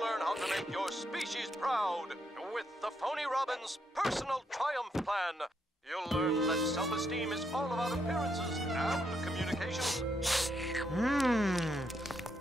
learn how to make your species proud with the Phony Robin's personal triumph plan. You'll learn that self-esteem is all about appearances and communications. Mmm,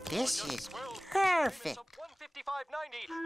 this is perfect.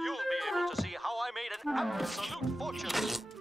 You'll be able to see how I made an absolute fortune.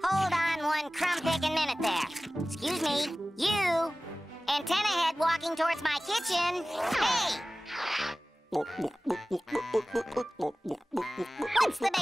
Hold on one crumb-picking minute there. Excuse me, you. Antenna head walking towards my kitchen. Hey!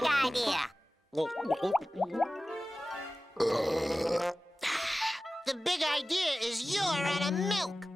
Big idea? The big idea is you're out of milk.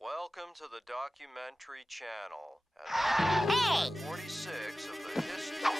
Welcome to the documentary channel. Hey! 46 of the history of.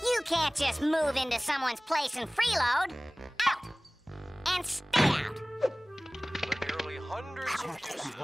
You can't just move into someone's place and freeload. Out! And hundreds of uses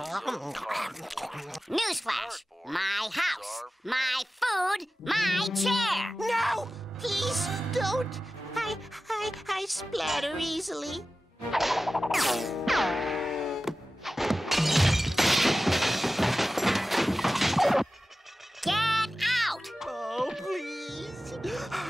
Newsflash! My house, my food, my chair! No, please don't. I, I, I splatter easily.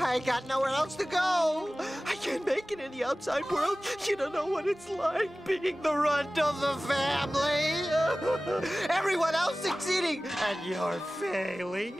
I got nowhere else to go. I can't make it in the outside world. You don't know what it's like being the runt of the family. Everyone else succeeding, and you're failing.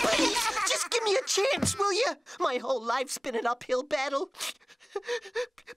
Please, just give me a chance, will you? My whole life's been an uphill battle.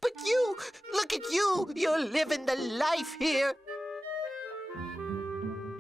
But you, look at you. You're living the life here.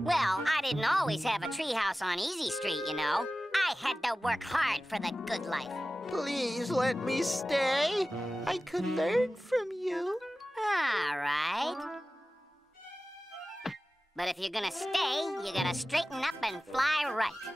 Well, I didn't always have a treehouse on Easy Street, you know. I had to work hard for the good life. Please let me stay. I could learn from you. All right. But if you're gonna stay, you gotta straighten up and fly right.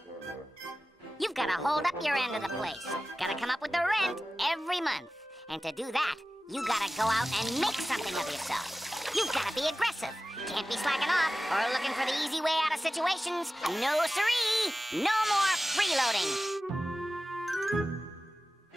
You've gotta hold up your end of the place. Gotta come up with the rent every month. And to do that, you gotta go out and make something of yourself. You've gotta be aggressive. Can't be slacking off or looking for the easy way out of situations. No siree! No more freeloading.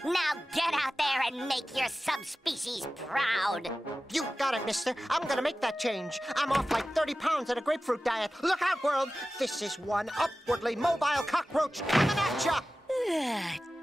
Now get out there and make your subspecies proud. You got it, mister. I'm gonna make that change. I'm off like 30 pounds at a grapefruit diet. Look out, world. This is one upwardly mobile cockroach coming at ya.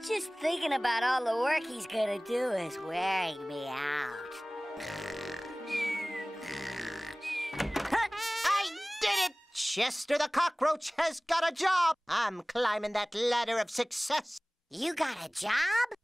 Just thinking about all the work he's gonna do is wearing me out. Chester the cockroach has got a job. I'm climbing that ladder of success. You got a job?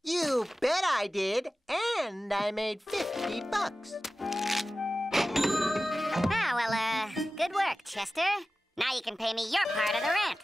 You bet I did. And I made 50 bucks. Ah, well, uh, good work, Chester. Now you can pay me your part of the rent.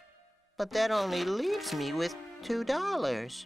But that only leaves me with $2.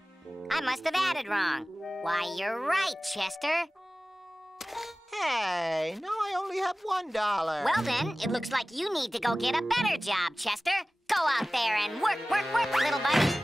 I must have added wrong. Why, you're right, Chester. Hey, no, I only have $1. Well, then, it looks like you need to go get a better job, Chester. Go out there and work, work, work, little buddy.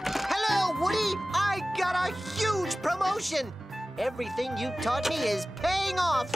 Hello, Woody! I got a huge promotion! Everything you taught me is paying off!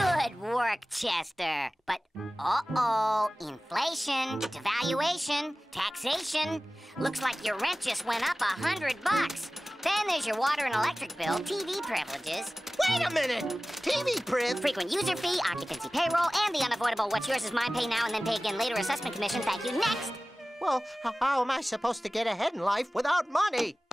Good work, Chester. But uh-oh, inflation, devaluation, taxation. Looks like your rent just went up a hundred bucks. Then there's your water and electric bill, TV privileges, Wait a minute! TV priv? frequent user fee, occupancy payroll, and the unavoidable what's yours is mine pay now and then pay again later assessment commission. Thank you. Next. Well, how am I supposed to get ahead in life without money?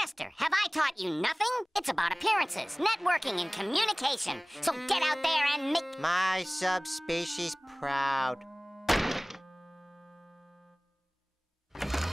Chester, have I taught you nothing? It's about appearances, networking, and communication. So get out there and make. My subspecies proud.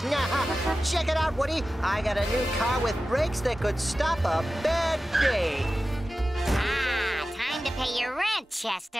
Nah, check it out, Woody. I got a new car with brakes that could stop a bad day. Ah, time to pay your rent, Chester.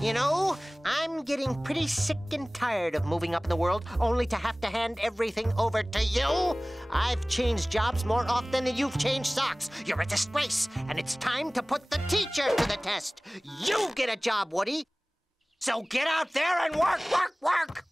You know, I'm getting pretty sick and tired of moving up in the world only to have to hand everything over to you. I've changed jobs more often than you've changed socks. You're a disgrace, and it's time to put the teacher to the test. You get a job, Woody. So get out there and work, work, work.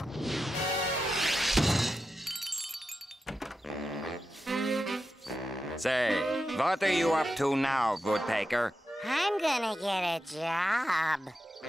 Say, what are you up to now, Woodpecker? I'm gonna get a job.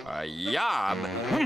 A job? Hmm.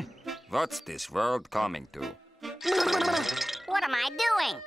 What's this world coming to? what am I doing?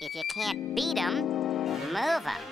If you can't beat 'em, move 'em.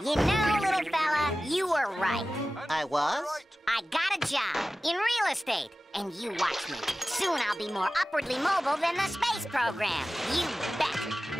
You know, little fella, you were right. I was? I got a job in real estate, and you watch me. Soon I'll be more upwardly mobile than the space program. You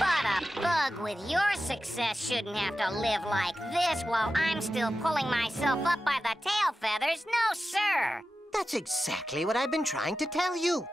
but a bug with your success shouldn't have to live like this while I'm still pulling myself up by the tail feathers. No, sir. That's exactly what I've been trying to tell you.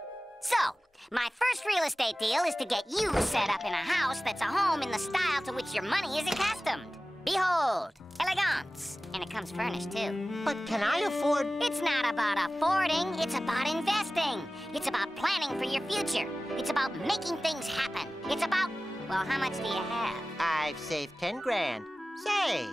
So, my first real estate deal is to get you set up in a house that's a home in the style to which your money is accustomed. Behold, elegance. And it comes furnished, too. But can I afford... It's not about affording, it's about investing. It's about planning for your future. It's about making things happen. It's about, well, how much do you have? I've saved ten grand. Say,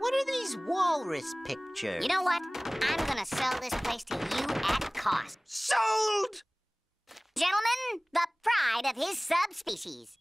what are these walrus pictures? You know what? I'm gonna sell this place to you at cost. Sold! Gentlemen, the pride of his subspecies.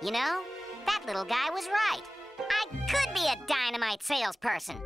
You know, that little guy was right. I could be a dynamite salesperson.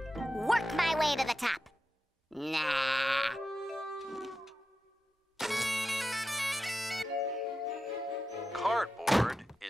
Work my way to the top. Nah. Cardboard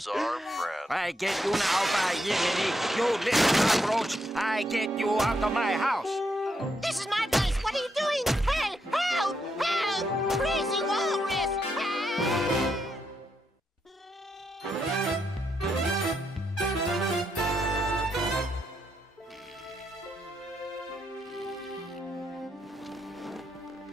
is our friend. I get you now by Yiminy. You little cockroach. I get you out of my house.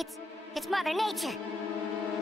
It's it's Mother Nature.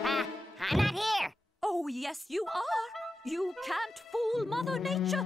Ah, I'm not here. Oh, yes, you are. You can't fool Mother Nature.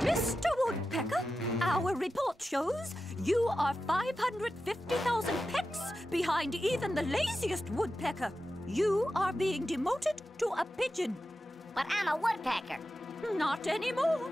Mr. Woodpecker, our report shows you are 550,000 pecks behind even the laziest woodpecker. You are being demoted to a pigeon. But I'm a woodpecker. Not anymore.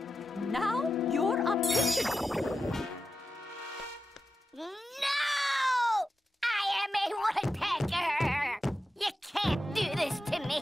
Now you're a pigeon. No! I am a woodpecker! You can't do this to me!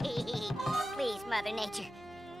Please, Mother Nature.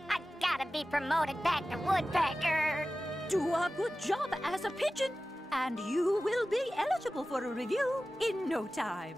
I gotta be promoted back to woodpecker! Do a good job as a pigeon, and you will be eligible for a review in no time.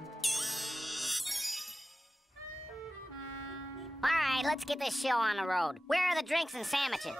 Right, let's get this show on the road. Where are the drinks and sandwiches?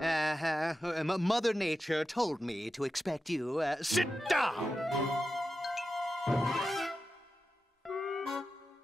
Uh-huh. Mother Nature told me to expect you. Uh, sit down!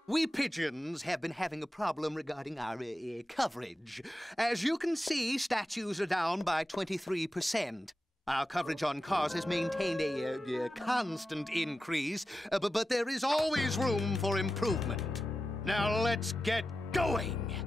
We pigeons have been having a problem regarding our uh, coverage. As you can see, statues are down by 23%. Our coverage on cars has maintained a, uh, uh, constant increase, uh, but there is always room for improvement. Now let's get going!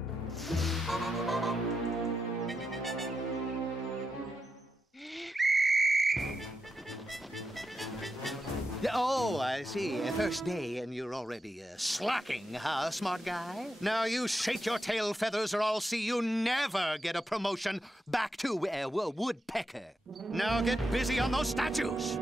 Oh, I see. First day, and you're already uh, slacking, huh, smart guy? Now you shake your tail feathers, or I'll see you never get a promotion back to uh, wo- woodpecker. Now get busy on those statues.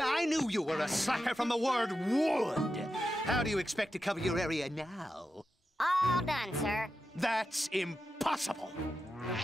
I knew you were a slacker from the word wood. How do you expect to cover your area now? All done, sir. That's impossible.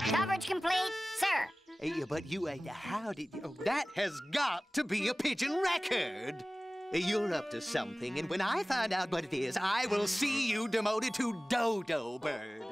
Coverage complete, sir. Eh, but you, uh, how did you? Oh, that has got to be a pigeon record. You're up to something, and when I find out what it is, I will see you demoted to dodo bird.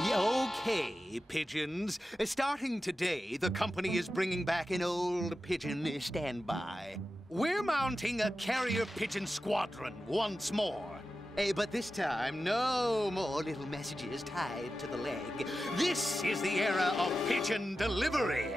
Okay, pigeons. Uh, Starting today, the company is bringing back an old pigeon standby. We're mounting a carrier pigeon squadron once more. Eh, but this time, no more little messages tied to the leg. This is the era of pigeon delivery.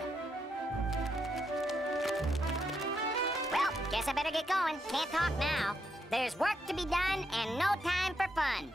Well, guess I better get going. Can't talk now. There's work to be done and no time for fun.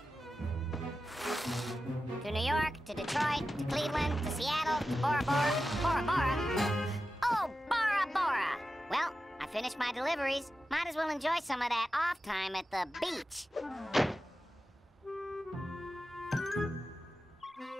To New York, to Detroit, to Cleveland, to Seattle, to Bora Bora, Bora Bora. Oh, Bora Bora. Well, I finished my deliveries. Might as well enjoy some of that off time at the beach.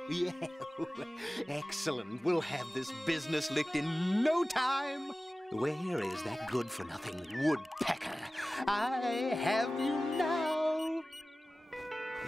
Yeah, excellent. We'll have this business licked in no time. Where is that good for nothing woodpecker? I have you now.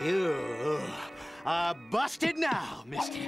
You are busted now, mister.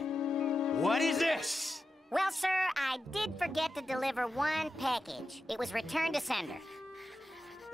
What is this? Well, sir, I did forget to deliver one package. It was returned to sender.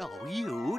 Oh, you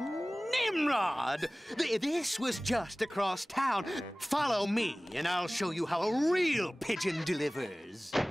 Nimrod! Th- This was just across town. Follow me, and I'll show you how a real pigeon delivers.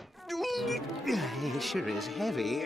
It sure is heavy.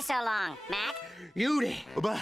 You so long, Mac? Beauty. But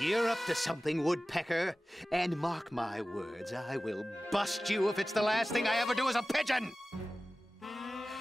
you're up to something, Woodpecker. And mark my words, I will bust you if it's the last thing I ever do as a pigeon.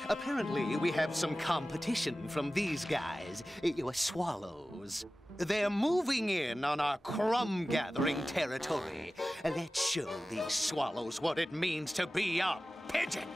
Apparently, we have some competition from these guys, you swallows. They're moving in on our crumb gathering territory. Let's show these swallows what it means to be a pigeon.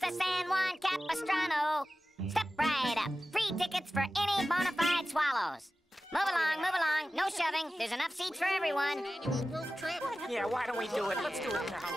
One-way tickets to San Juan Capistrano. Step right up. Free tickets for any bona fide swallows. Move along, move along. No shoving. There's enough seats for everyone. Yeah, why don't we do it? Let's do it now.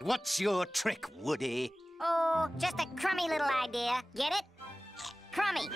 What's your trick, Woody? Oh, just a crummy little idea. Get it? Crummy.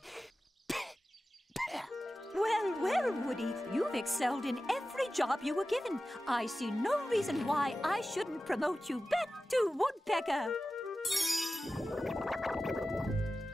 Well, well, Woody, you've excelled in every job you were given. I see no reason why I shouldn't promote you back to Woodpecker.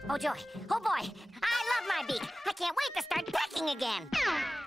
oh, joy. Oh, boy. I love my beak. I can't wait to start pecking again.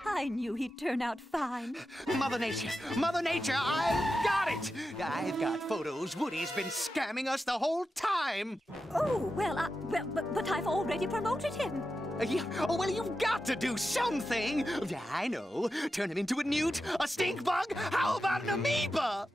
I knew he'd turn out fine. Mother Nature, Mother Nature, I've got it! I've got photos. Woody's been scamming us the whole time. Oh, well, I, well but, but I've already promoted him. Yeah, oh, well, you've got to do something. Yeah, I know. Turn him into a newt, a stink bug. How about an amoeba?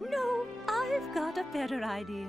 No, I've got a better idea.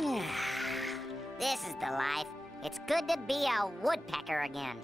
Yeah. This is the life. It's good to be a woodpecker again.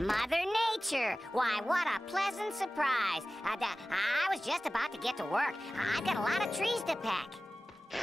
Mother Nature! Why, what a pleasant surprise. Uh, I was just about to get to work. I've got a lot of trees to peck.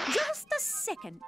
Just a second.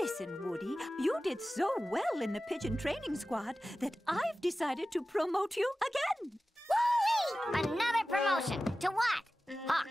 Listen, Woody, you did so well in the pigeon training squad that I've decided to promote you again. Woo-wee! Another promotion. To what? Hawk,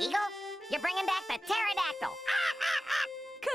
Eagle, you're bringing back the pterodactyl.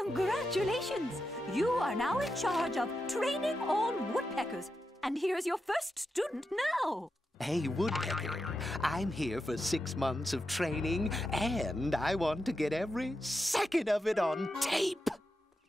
Congratulations! You are now in charge of training all woodpeckers. And here's your first student now. Hey, Woodpecker, I'm here for six months of training, and I want to get every second of it on tape.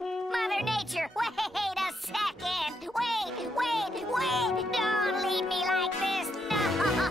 Mother Nature, wait a second. Wait, wait, wait. Don't leave me like this. No.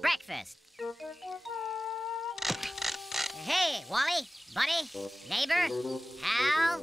breakfast. Hey, Wally, buddy, neighbor, Hal,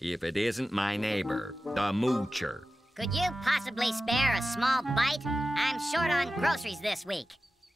If it isn't my neighbor, the moocher. could you possibly spare a small bite? I'm short on groceries this week.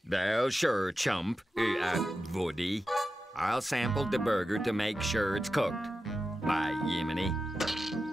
Well, sure, chump. Uh, uh, Woody. I'll sample the burger to make sure it's cooked. By Yiminy.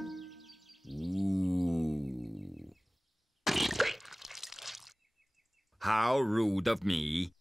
How rude of me.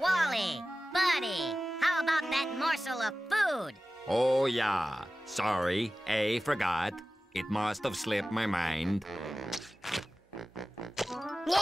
Wally, buddy, how about that morsel of food? Oh, yeah. Sorry, I forgot. It must have slipped my mind. Yeah!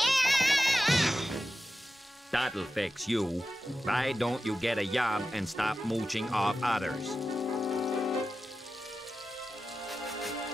That'll fix you. Why don't you get a job and stop mooching off others?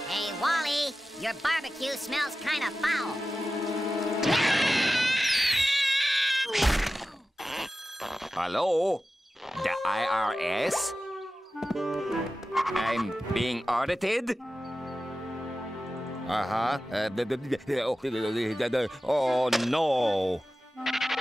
Hey, Wally, your barbecue smells kind of foul. Hello? The IRS? I'm being audited? Uh-huh. Uh, oh no.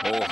Oh,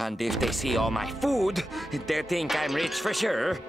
and if they see all my food, they think I'm rich for sure.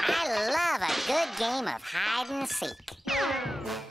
I love a good game of hide and seek.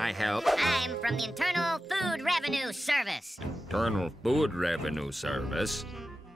I help? I'm from the Internal Food Revenue Service. Internal Food Revenue Service.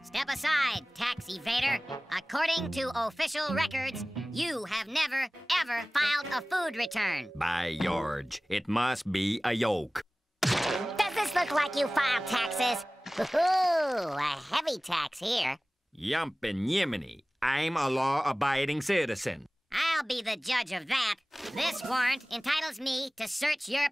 Step aside, tax evader. According to official records, you have never, ever filed a food return. By George, it must be a yoke. Does this look like you filed taxes? Ooh, a heavy tax here. Yumpin' Yiminy, I'm a law-abiding citizen. I'll be the judge of that. This warrant entitles me to search your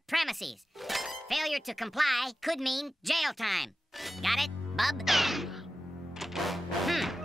premises. Failure to comply could mean jail time. Got it, bub? Hmm.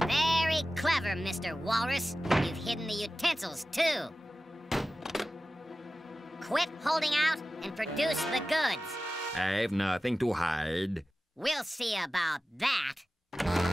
Very clever, Mr. Walrus. You've hidden the utensils, too. Quit holding out and produce the goods. I've nothing to hide. We'll see about that.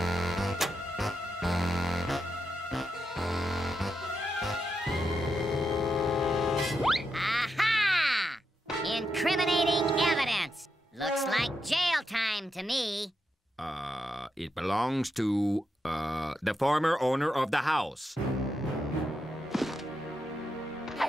To me. Uh, it belongs to, uh, the former owner of the house.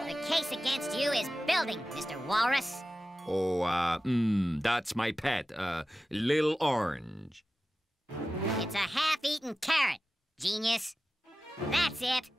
The case against you is building, Mr. Walrus. Oh, uh, mm, that's my pet, uh, Little Orange. It's a half-eaten carrot, genius. That's it.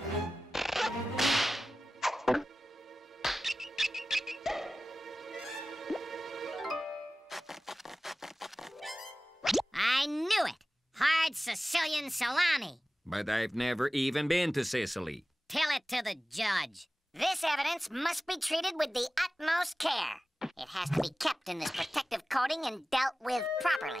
Knew it. Hard Sicilian salami. But I've never even been to Sicily. Tell it to the judge. This evidence must be treated with the utmost care. It has to be kept in this protective coating and dealt with properly.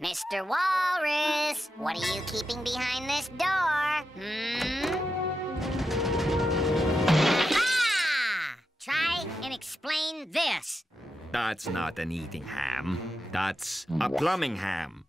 Mr. Walrus, what are you keeping behind this door? Hmm? Try and explain this. That's not an eating ham. That's a plumbing ham.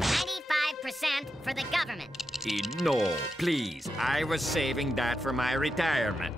95% for the government. Eh, No, please. I was saving that for my retirement.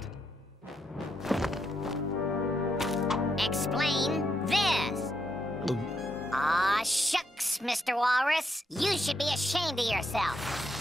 Explain this. Aw, shucks, Mr. Walrus. You should be ashamed of yourself.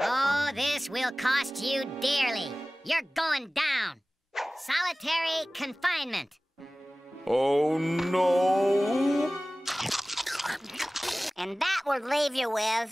Oh, this will cost you dearly. You're going down. Solitary confinement. Oh no! And that will leave you with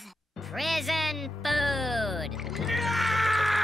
prison food. No!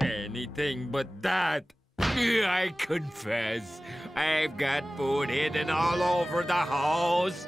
Anything but that. I confess. I've got food hidden all over the house.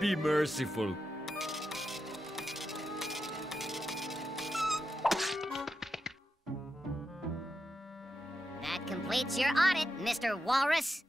Be merciful. That completes your audit, Mr. Walrus.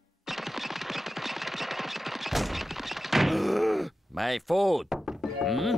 My food. Hmm?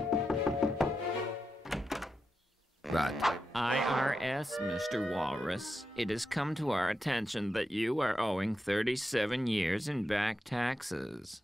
But IRS, Mr. Walrus, it has come to our attention that you are owing 37 years in back taxes.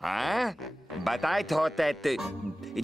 Huh? But I thought that. Uh,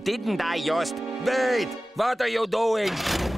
didn't I just. Wait! What are you doing?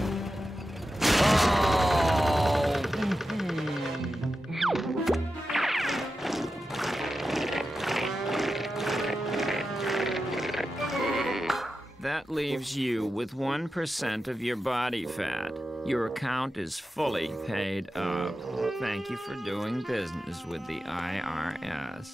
That leaves you with 1% of your body fat. Your account is fully paid up. Thank you for doing business with the IRS.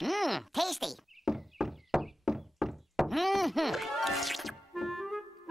Mmm, tasty. Mm-hmm.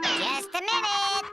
Just a minute.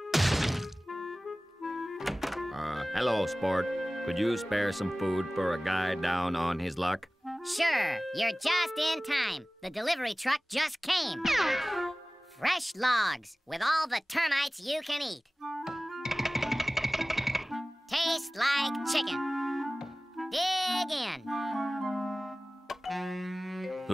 Uh, hello, sport. Could you spare some food for a guy down on his luck? Sure, you're just in time. The delivery truck just came. Fresh logs with all the termites you can eat. Taste like chicken. Dig in.